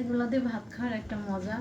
এগুলো দিয়ে ভাত খাওয়ার একটা মজা।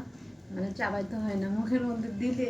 মানে চাবাইতে হয় না, মুখের মধ্যে দিলে।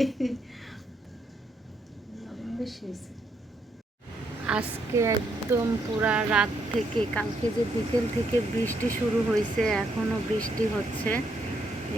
আজকে একদম পুরা রাত থেকে, কালকে যে বিকেল থেকে বৃষ্টি শুরু হয়েছে, এখনও বৃষ্টি হচ্ছে।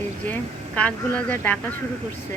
এই যে কাকগুলা যা ডাকা শুরু করছে,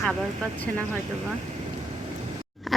খাবার পাচ্ছে না হয়তো বা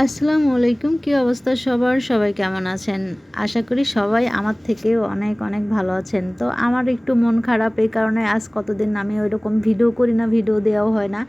আসসালামু আলাইকুম, কি অবস্থা সবার? সবাই কেমন আছেন? আশা করি সবাই আমার থেকেও অনেক অনেক ভালো আছেন। তো আমার একটু মন খারাপ এই কারণে আজ কতদিন আমি ওই রকম ভিডিও করি না, ভিডিও দেওয়াও হয় না।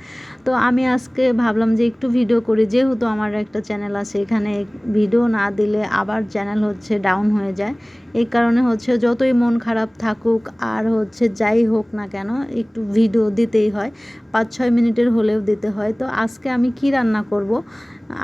তো আমি আজকে ভাবলাম যে একটু ভিডিও করি, যেহেতু আমার একটা চ্যানেল আছে, এখানে ভিডিও না দিলে আবার চ্যানেল হচ্ছে ডাউন হয়ে যায়। এই কারণে হচ্ছে যতই মন খারাপ থাকুক আর হচ্ছে যাই হোক না কেন, একটু ভিডিও দিতেই হয়। পাঁচ, ছয় মিনিটের হলেও দিতে হয়। তো আজকে আমি কি রান্না করব?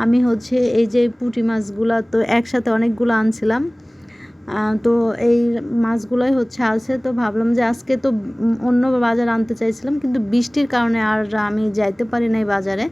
আমি হচ্ছে এই যে পুঁটি মাছগুলো তো একসাথে অনেকগুলো আনছিলাম। তো এই মাছগুলোই হচ্ছে আছে তো ভাবলাম যে আজকে তো অন্য বাজার আনতে চাইছিলাম, কিন্তু বৃষ্টির কারণে আর আমি যাইতে পারি নাই বাজারে।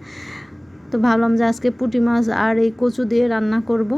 তো ভাবলাম যে আজকে পুঁটি মাছ আর এই কচু দিয়ে রান্না করব।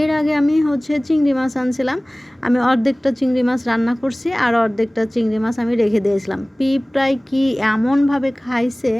এর আগে আমি হচ্ছে চিংড়ি মাছ আনছিলাম। আমি অর্ধেকটা চিংড়ি মাছ রান্না করছি আর অর্ধেকটা চিংড়ি মাছ আমি রেখে দিয়েছিলাম। পিঁপড়ায় কি এমনভাবে খাইছে,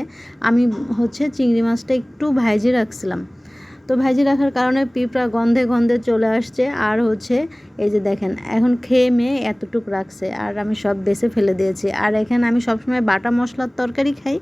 আমি হচ্ছে চিংড়ি মাছটা একটু ভাইজে রাখছিলাম। তো ভাইজে রাখার কারণে পিঁপড়া গন্ধে গন্ধে চলে আসছে আর হচ্ছে এই যে দেখেন, এখন খেয়ে মেয়ে এতটুক রাখছে আর আমি সব বেছে ফেলে দিয়েছি। আর এখানে আমি সবসময় বাটা মশলার তরকারি খাই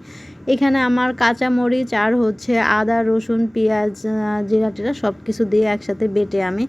এখানে আমার কাঁচা মরিচ আর হচ্ছে আদা, রসুন, পেঁয়াজ জিরা টিরা সব কিছু দিয়ে একসাথে বেটে আমি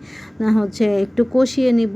হচ্ছে একটু কষিয়ে নিব।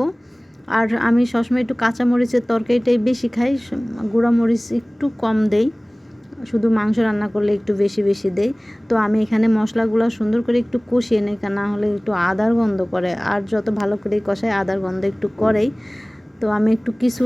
আর আমি সবসময় একটু কাঁচা মরিচের তরকারিটাই বেশি খাই মরিচ একটু কম দেই, শুধু মাংস রান্না করলে একটু বেশি বেশি দেই। তো আমি এখানে মশলাগুলো সুন্দর করে একটু কষিয়ে নিই না হলে একটু আদার গন্ধ করে। আর যত ভালো করে কষাই, আদার গন্ধ একটু করেই। তো আমি একটু কিছু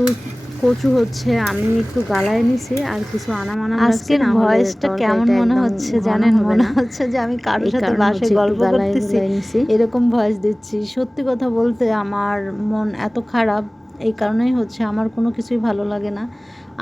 কচু হচ্ছে আমি একটু গালায় নিছি আর কিছু আনামানা আজকের ভয়েসটা কেমন মনে হচ্ছে জানেন? মনে হচ্ছে যে আমি কারোর সাথে বাসে গল্প করতেছি। এরকম ভয়েস দিচ্ছি। সত্যি কথা বলতে আমার মন এত খারাপ এই কারণেই হচ্ছে আমার কোনো কিছুই ভালো লাগে না।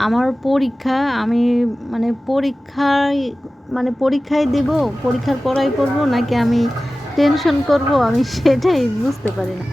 আমার পরীক্ষা আমি মানে পরীক্ষায় মানে পরীক্ষায় দেব পরীক্ষার পড়াই পড়ব নাকি আমি টেনশন করব আমি সেটাই বুঝতে পারি না।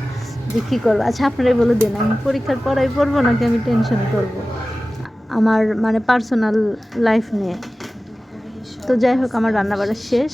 যে কী করব। আচ্ছা আপনারাই বলে দিন, আমি পরীক্ষার পড়াই পড়ব নাকি আমি টেনশন করব আমার মানে পার্সোনাল লাইফ নিয়ে। তো যাই হোক, আমার রান্না বাড়া শেষ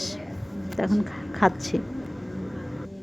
এখন খাচ্ছি।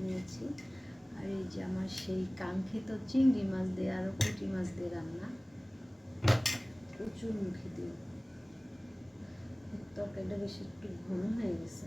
নিয়েছি এই যে আমার সেই কাঙ্ক্ষিত চিংড়ি মাছ দিয়ে আরও পুঁটি মাছ দিয়ে রান্না। প্রচুর মুখে দিয়ে তরকারিটা বেশি একটু ঘন হয়ে গেছে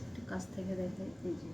একটু কাছ থেকে দেখে এই যে।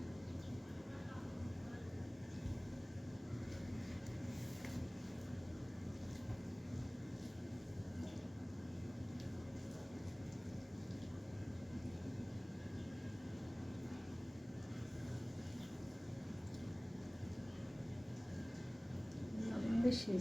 বেশি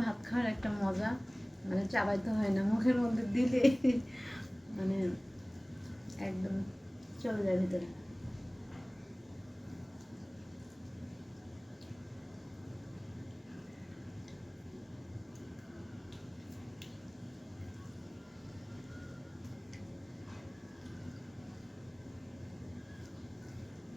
ভাত খাওয়ার একটা মজা। মানে চাবাইতে হয় না মুখের মধ্যে দিলে মানে একদম চলে যায় ভিতরে।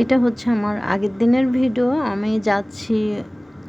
এটা হচ্ছে আমার আগের দিনের ভিডিও। আমি যাচ্ছি,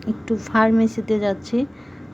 একটু ফার্মেসিতে যাচ্ছি।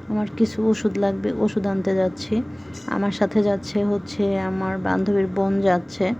আমার কিছু ওষুধ লাগবে, ওষুধ আনতে যাচ্ছি। আমার সাথে যাচ্ছে হচ্ছে আমার বান্ধবীর বোন যাচ্ছে।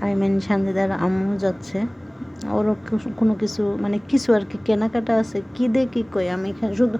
আই মিন সান্দিদার আম্মু যাচ্ছে। কিছু- কোনো কিছু মানে কিছু আর কি, কেনাকাটা আছে, কী দে কী কই, আমি এখানে শুধু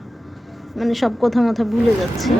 মানে সব কথা মথা ভুলে যাচ্ছি।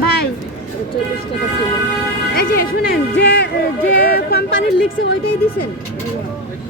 ভাই এই যে শুনেন যে যে কোম্পানির লিখছে ওইটাই দিছেন?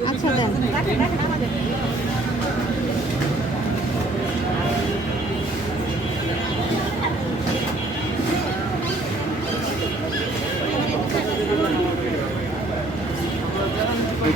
আচ্ছা দেন।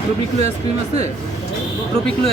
ট্রপিক্লো আইসক্রিম আছে? ট্রপিক্লো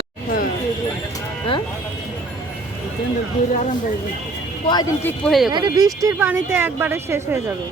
কয়দিন টিকবো? হয়ে যাবে। এটা বৃষ্টির পানিতে একবারে শেষ হয়ে যাবে।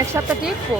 এক সপ্তাহ টিকবো?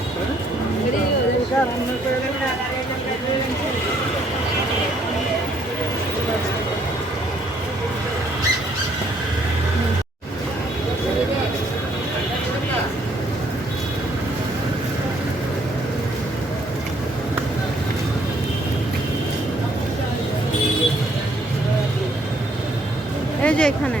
এই যে এখানে।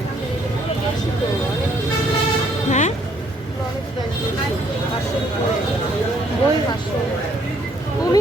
হ্যাঁ? বই তুমি?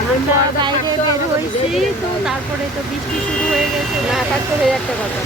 আমরা বাইরে বের হয়েছি তো তারপরে তো বৃষ্টি শুরু হয়ে গেছে। না থাকতে হয়ে একটা কথা।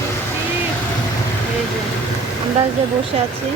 এই যে আমরা যে বসে আছি।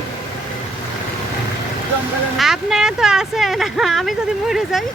আপনারা তো আছেন আমি যদি মরে যাই।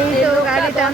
এই তো গাড়ি টান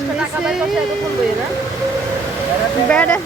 বেড়ে।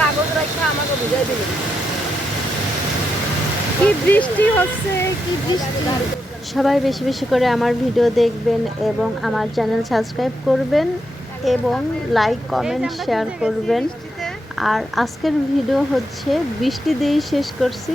কাগজ রাখা আমাকে বুঝাই দিলেন কি বৃষ্টি হচ্ছে কি বৃষ্টি। সবাই বেশি বেশি করে আমার ভিডিও দেখবেন এবং আমার চ্যানেল সাবস্ক্রাইব করবেন এবং লাইক কমেন্ট শেয়ার করবেন। আর আজকের ভিডিও হচ্ছে বৃষ্টি দিয়েই শেষ করছি।